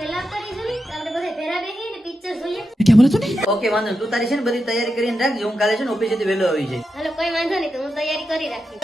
વહેલા આવતા ને તો આપણે બધા ભેરા બેસીએ ને પિક્ચર જોઈએ ઓકે વાંધો તું તારી છે ને બધી તૈયારી કરીને રાખજે. હું કાલે છે ને ઓફિસેથી વેલો આવી જઈશ. હાલો કોઈ વાંધો નહીં તો હું તૈયારી કરી રાખી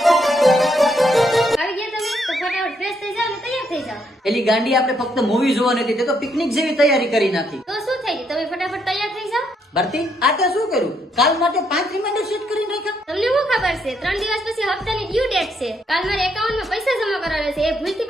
આવી ગયા તમે? તો ફટાફટ ફ્રેશ થઈ જાવ ને તૈયાર થઈ જાવ એલી ગાંડી આપણે ફક્ત મૂવી જોવા નથી તે તો પિકનિક જેવી તૈયારી કરી નાખી. તો શું થઈ ગયું? તમે ફટાફટ તૈયાર થઈ જાવ ભરતી આ તે શું કર્યું? કાલ માટે પાંચ રિમાઇન્ડર સેટ કરીને રાખ્યા? તમને શું ખબર છે? ત્રણ દિવસ પછી હપ્તાની ડ્યુ ડેટ છે. કાલ મારે એકાઉન્ટમાં પૈસા જમા કરવાના છે. એ ભૂલથી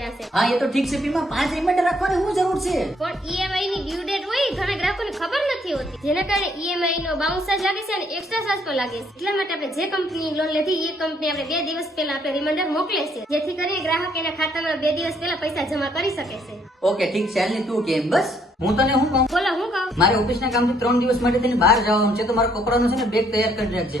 કર્યા છે. હા એ તો ઠીક છે પીમાં. પાંચ રિમાઇન્ડર રાખવાની શું જરૂર છે. પણ ઈએમઆઈ ની ડ્યુ ડેટ હોય ઘણા ગ્રાહકોને ખબર નથી હોતી. જેના કારણે ઈએમઆઈ નો બાઉન્સ ચાર્જ લાગે છે અને એક્સ્ટ્રા ચાર્જ પણ લાગે છે. એટલા માટે આપણે જે કંપની લોન લીધી એ કંપની આપણે બે દિવસ પહેલા આપણે રિમાઇન્ડર મોકલે છે. જેથી કરીને ગ્રાહક એના ખાતામાં બે દિવસ પહેલા પૈસા જમા કરી શકે છે. ઓકે ઠીક છે હાલની તું કેમ? બસ હું તને હું કહું? બોલો હું કહું? મારે ઓફિસના કામથી ત્રણ દિવસ માટે તેને બહાર જવાનું છે તો મારા કપડાનો છે ને બેગ તૈયાર કરી રાખજે.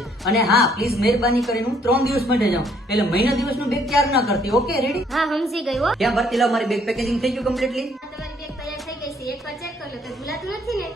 અને હા પ્લીઝ મહેરબાની કરીને હું ત્રણ દિવસ માટે જાઉં. એટલે મહિના દિવસનું બેગ તૈયાર ના કરતી? ઓકે રેડી હા સમજી ગઈ હો. ત્યાં ભરતી? લાવ મારી બેગ પેકેજિંગ થઈ ગયું કમ્પ્લીટલી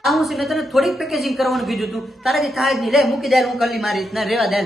આ હું છે તને થોડીક પેકેજિંગ કરવાનું કીધું તું. તારાથી થાય જ નહીં. લે, મૂકી દે હું કરી મારી રીતના રેવા દે